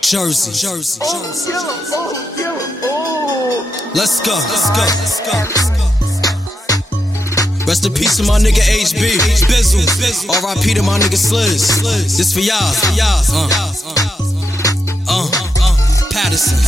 Jersey, Jersey, Jersey. Kill oh. Let's go, let's go, let's go. Rest in peace to my nigga HB, Bizzle, R.I.P. to my nigga Sliz. This for y'all, uh, uh, Patterson.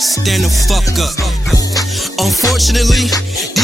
Stand the fuck up. Unfortunately,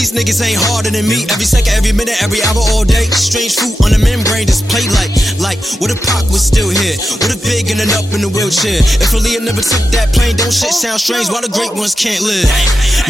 these niggas ain't harder than me. Every second, every minute, every hour, all day. Strange fruit on the membrane, just play like, like, what if Pac was still here? What if Big ended up in a wheelchair? If Aaliyah never took that plane, don't shit sound strange? Why the great ones can't live?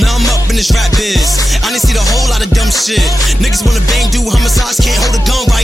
Now I'm up in this rap biz. I didn't see the whole lot of dumb shit. Niggas wanna bang, do homicides, can't hold a gun right,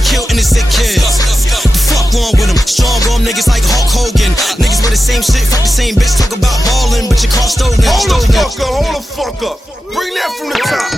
fuck up, hold the fuck up. Bring that from the top.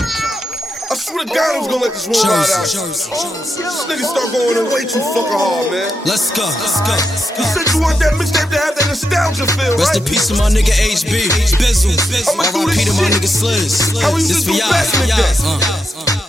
I swear to God, I was gonna let this one ride out. Jersey, Jersey, Jersey. This nigga start going in way too fucking hard, man. Let's go, let's go. Let's You go. said you want that mixtape to have that nostalgia feel, Rest right? in peace to my nigga HB, Bizzle, R.I.P. to my nigga Sliz. How we used This to for do y'all, back in the day. Uh,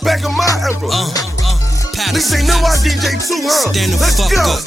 Back in my era. uh, uh, Niggas ain't know I DJ too, huh? Stand the Let's fuck go. up.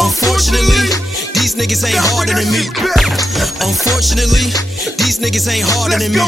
Unfortunately, niggas ain't harder than me. Unfortunately, these niggas ain't harder than me.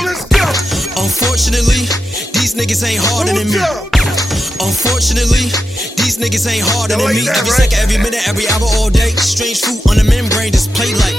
Unfortunately, these niggas ain't harder than me. Unfortunately, these niggas ain't harder than me. Every second, every minute, every hour, all day. Strange fruit on the membrane, just play like.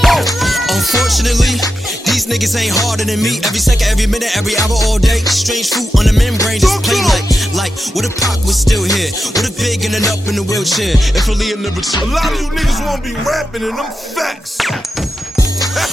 Niggas ain't harder than me. Every second, every minute, every hour, all day. Strange fruit on the membrane, just play like. Like, what if Pac was still here? What if Big ended up in a wheelchair? If Aaliyah never A lot of you niggas wanna be rapping and them facts.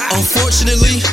Unfortunately,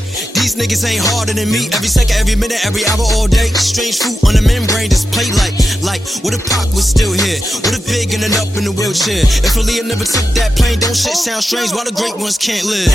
these niggas ain't harder than me. Every second, every minute, every hour, all day. Strange fruit on the membrane, just play like, like, what if Pac was still here? What if Big ended up in a wheelchair? If Aaliyah never took that plane, don't shit sound strange? Why the great ones can't live?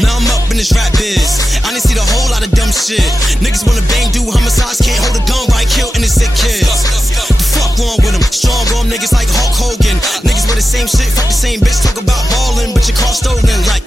Now I'm up in this rap biz. I didn't see the whole lot of dumb shit. Niggas wanna bang, do homicides, can't hold a gun right, kill innocent kids. The fuck wrong with them? Strong arm niggas like Hulk Hogan. Niggas with the same shit, fuck the same bitch, talk about ballin', but your car stolen. Like,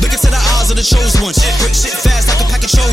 look into the eyes of the chosen one. Break shit fast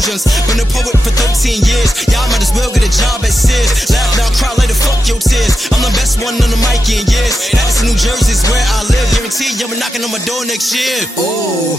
Trojans. Been a poet for 13 years. Y'all might as well get a job at Sears. Laugh now, cry later, fuck your tears. I'm the best one on the mic in years. Madison, New Jersey is where I live. Guarantee you'll be knocking on my door next year. Ooh.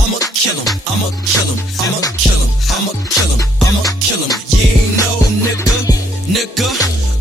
I'ma kill him, I'ma kill him, I'ma kill him, I'ma kill him, I'ma kill him. You ain't no nigga, nigga.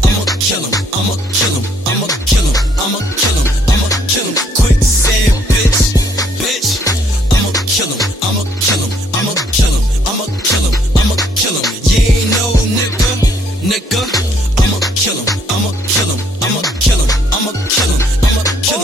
I'ma kill him, I'ma kill him,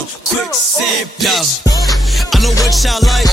Quick say bitch. I know what y'all like.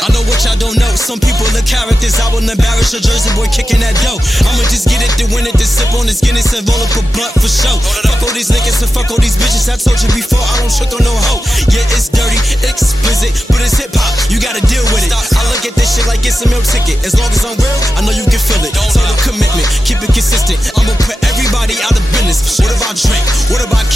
I know what y'all don't know. Some people are characters. I will embarrass a Jersey boy kicking that dough. I'ma just get it to win it, to sip on this Guinness and roll up a blunt for show. Fuck all these niggas and fuck all these bitches. I told you before, I don't trick on no hoe. Yeah, it's dirty, explicit, but it's hip hop. You gotta deal with it. I look at this shit like it's a meal ticket. As long as I'm real, I know you can feel it. Total commitment, keep it consistent. I'ma put everybody out of business. What about Drake? What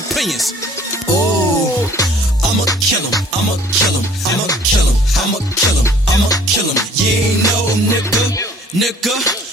opinions. Ooh. I'ma kill him, I'ma kill him, I'ma kill him, I'ma kill him, I'ma kill him. You ain't no nigga, nigga.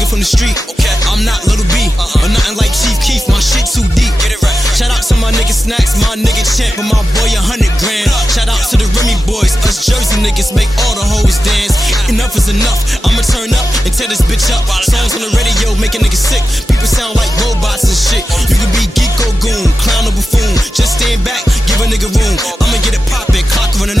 From the street. Okay. I'm not Lil B, uh-huh. or nothing like Chief Keef. My shit too deep. Get it right. Shout out to my nigga Snacks, my nigga Champ, and my boy a hundred grand. Shout out to the Remy boys, us Jersey niggas make all the hoes dance. Enough is enough. I'ma turn up and tear this bitch up. Songs on the radio make a nigga sick. People sound like robots and shit. You can be geek or goon, clown or buffoon. Just stand back, give a nigga room. I'ma get it poppin', clock running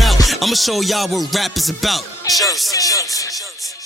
out. I'ma show y'all what rap is about. Jersey.